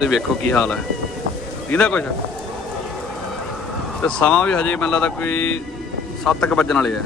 ਤੇ ਵੇਖੋ ਕੀ ਹਾਲ ਹੈ। ਇਹਦਾ ਕੁਛ? ਤੇ ਸਮਾਂ ਵੀ ਹਜੇ ਮੈਨੂੰ ਲੱਗਦਾ ਕੋਈ 7 ਕੁ ਵੱਜਣ ਵਾਲੇ ਆ।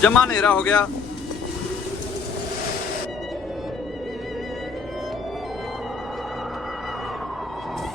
ਜਮਾ ਹਨੇਰਾ ਹੋ ਗਿਆ।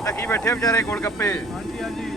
ਲੱਗੀ ਬੈਠੇ ਵਿਚਾਰੇ ਗੋਲ ਗੱਪੇ? ਹਾਂਜੀ ਹਾਂਜੀ।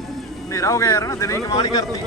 ਹਨੇਰਾ ਹੋ ਗਿਆ ਯਾਰ ਨਾ ਦਿਨੇ ਕਮਾਲ ਹੀ ਕਰਤੀ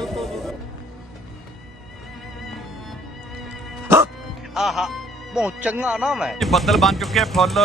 ਆਹਾ ਬਹੁਤ ਚੰਗਾ ਨਾ ਮੈਂ। ਇਹ ਬੱਦਲ ਬਣ ਚੁੱਕੇ ਫੁੱਲ।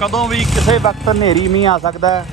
ਕਦੋਂ ਵੀ ਕਿਸੇ ਵਕਤ ਹਨੇਰੀ ਮੀਂਹ ਆ ਸਕਦਾ ਹੈ।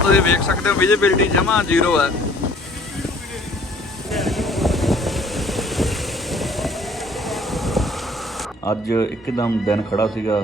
ਤੁਸੀਂ ਵੇਖ ਸਕਦੇ ਹੋ ਵਿਜ਼ਿਬਿਲਟੀ ਜਮਾ ਜ਼ੀਰੋ ਹੈ। ਅੱਜ ਇੱਕਦਮ ਦਿਨ ਖੜਾ ਸੀਗਾ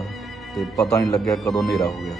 ਤੇ ਪਤਾ ਨਹੀਂ ਲੱਗਿਆ ਕਦੋਂ ਹਨੇਰਾ ਹੋ ਗਿਆ।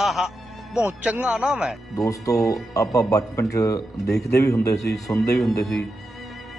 ਆਹਾ, ਬਹੁਤ ਚੰਗਾ ਨਾ ਮੈਂ। ਦੋਸਤੋ, ਆਪਾਂ ਬਚਪਨ 'ਚ ਦੇਖਦੇ ਵੀ ਹੁੰਦੇ ਸੀ, ਸੁਣਦੇ ਵੀ ਹੁੰਦੇ ਸੀ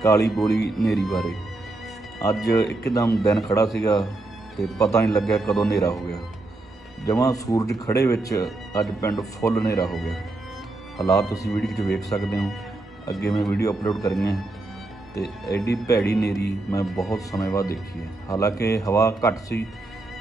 ਕਾਲੀ ਬੋਲੀ ਹਨੇਰੀ ਬਾਰੇ। ਅੱਜ ਇੱਕਦਮ ਦਿਨ ਖੜਾ ਸੀਗਾ ਤੇ ਪਤਾ ਨਹੀਂ ਲੱਗਿਆ ਕਦੋਂ ਹਨੇਰਾ ਹੋ ਗਿਆ। ਜਮਾਂ ਸੂਰਜ ਖੜੇ ਵਿੱਚ ਅੱਜ ਪਿੰਡ ਫੁੱਲ ਹਨੇਰਾ ਹੋ ਗਿਆ। ਹਾਲਾਤ ਤੁਸੀਂ ਵੀਡੀਓ 'ਚ ਵੇਖ ਸਕਦੇ ਹੋ। ਅੱਗੇ ਮੈਂ ਵੀਡੀਓ ਅਪਲੋਡ ਕਰੀਆਂ ਤੇ ਐਡੀ ਭੈੜੀ ਹਨੇਰੀ ਮੈਂ ਬਹੁਤ ਸਮੇਂ ਬਾਅਦ ਦੇਖੀ ਹੈ। ਹਾਲਾਂਕਿ ਹਵਾ ਘੱਟ ਸੀ,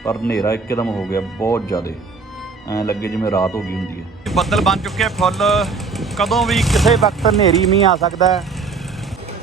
ਪਰ ਹਨੇਰਾ ਇੱਕਦਮ ਹੋ ਗਿਆ ਬਹੁਤ ਜ਼ਿਆਦਾ। ਐਂ ਲੱਗੇ ਜਿਵੇਂ ਰਾਤ ਹੋ ਗਈ ਹੁੰਦੀ ਹੈ। ਬੱਦਲ ਬਣ ਚੁੱਕੇ ਆ ਫੁੱਲ ਕਦੋਂ ਵੀ ਕਿਸੇ ਵਕਤ ਹਨੇਰੀ ਮੀਂਹ ਆ ਸਕਦਾ ਹੈ।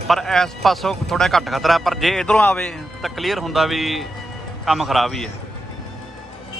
ਪਰ ਇਸ ਪਾਸੋਂ ਥੋੜਾ ਘੱਟ ਖਤਰਾ ਪਰ ਜੇ ਇਧਰੋਂ ਆਵੇ ਤਾਂ ਕਲੀਅਰ ਹੁੰਦਾ ਵੀ ਕੰਮ ਖਰਾਬ ਹੀ ਹੈ।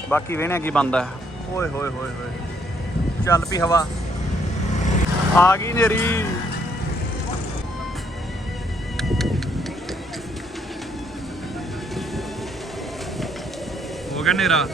ਬਾਕੀ ਵੇਹਣੇ ਕੀ ਬੰਦਾ ਓਏ ਹੋਏ ਹੋਏ ਹੋਏ। ਚੱਲ ਪਈ ਹਵਾ। ਆ ਗਈ ਨੇਰੀ ਹੋ ਗਿਆ ਨੇਰਾ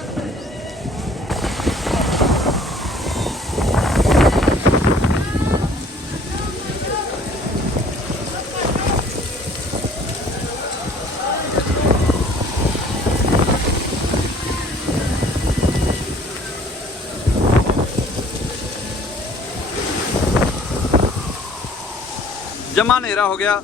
ਜਮਾ ਹਨੇਰਾ ਹੋ ਗਿਆ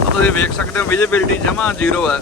ਆਹ ਤੁਸੀਂ ਵੇਖ ਸਕਦੇ ਹੋ ਵਿਜ਼ਿਬਿਲਟੀ ਜਮਾ ਜ਼ੀਰੋ ਹੈ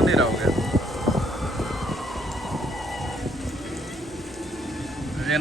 ਇੱਕਦਮ ਹਨੇਰਾ ਹੋ ਗਿਆ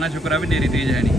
ਸ਼ੁਕਰ ਆ ਵੀ ਨੇਰੀ ਤੇਜ਼ ਹੈ ਨਹੀਂ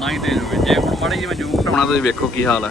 ਨਾ ਹੀ ਤੇਜ਼ ਹੋਵੇ। ਜੇ ਹੁਣ ਮਾੜੀ ਮੈਂ ਜੂਮ ਘਟਾਉਣਾ ਤੁਸੀਂ ਵੇਖੋ ਕੀ ਹਾਲ ਹੈ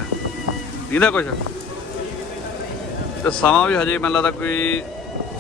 ਇਹਦਾ ਕੁਛ? ਤੇ ਸਮਾਂ ਵੀ ਹਜੇ ਮੈਨੂੰ ਲੱਗਦਾ ਕੋਈ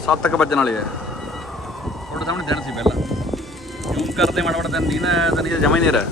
7 ਕੁ ਵੱਜਣ ਵਾਲੇ ਆ। ਤੁਹਾਡੇ ਸਾਹਮਣੇ ਦਿਨ ਸੀ ਪਹਿਲਾਂ। ਜੂਮ ਕਰਦੇ ਮਾੜਾ ਮਾੜਾ ਦਿਨ ਨਹੀਂ ਨਾ ਤਾਂ ਨਹੀਂ ਜਮਾ ਹੀ ਨਹੀਂ ਰਿਹਾ।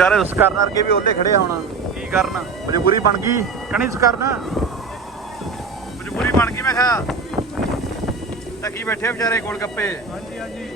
ਵਿਚਾਰੇ ਉਸ ਕਰਨ ਕਰਕੇ ਵੀ ਉਹਲੇ ਖੜੇ ਹੁਣ। ਕੀ ਕਰਨ? ਮਜਬੂਰੀ ਬਣ ਗਈ? ਕਣੀ ਉਸ ਕਰਨ ਮਜਬੂਰੀ ਬਣ ਗਈ ਮੈਂ ਕਿਹਾ। ਲੱਗੀ ਬੈਠੇ ਵਿਚਾਰੇ ਗੋਲ ਗੱਪੇ। ਹਾਂਜੀ ਹਾਂਜੀ।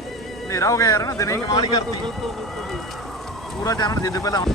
ਹਨੇਰਾ ਹੋ ਗਿਆ ਯਾਰ ਨਾ ਦਿਨੇ ਕਮਾਲ ਹੀ ਕਰਤੀ। ਪੂਰਾ ਚਾਨਣ ਸੀ ਤੇ ਪਹਿਲਾਂ ਹੁਣ।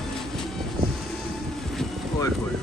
ਓਏ ਹੋਏ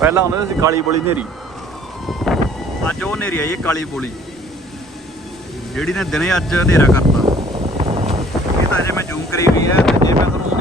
ਪਹਿਲਾਂ ਹੁੰਦੇ ਸੀ ਕਾਲੀ ਬੋਲੀ ਨੇਰੀ ਅੱਜ ਉਹ ਨੇਰੀ ਆਈ ਹੈ ਕਾਲੀ ਬੋਲੀ। ਜਿਹੜੀ ਨੇ ਦਿਨੇ ਅੱਜ ਹਨੇਰਾ ਕਰਤਾ। ਇਹ ਜੇ ਮੈਂ ਜ਼ੂਮ ਕਰੀ ਵੀ ਹੈ ਤੇ ਜੇ ਮੈਂ ਤੁਹਾਨੂੰ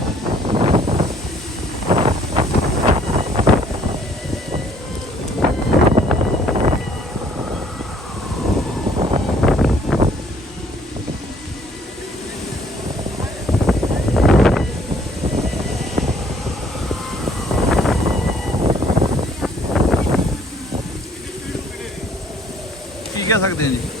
ਸਕਦੇ ਹਾਂ ਜੀ।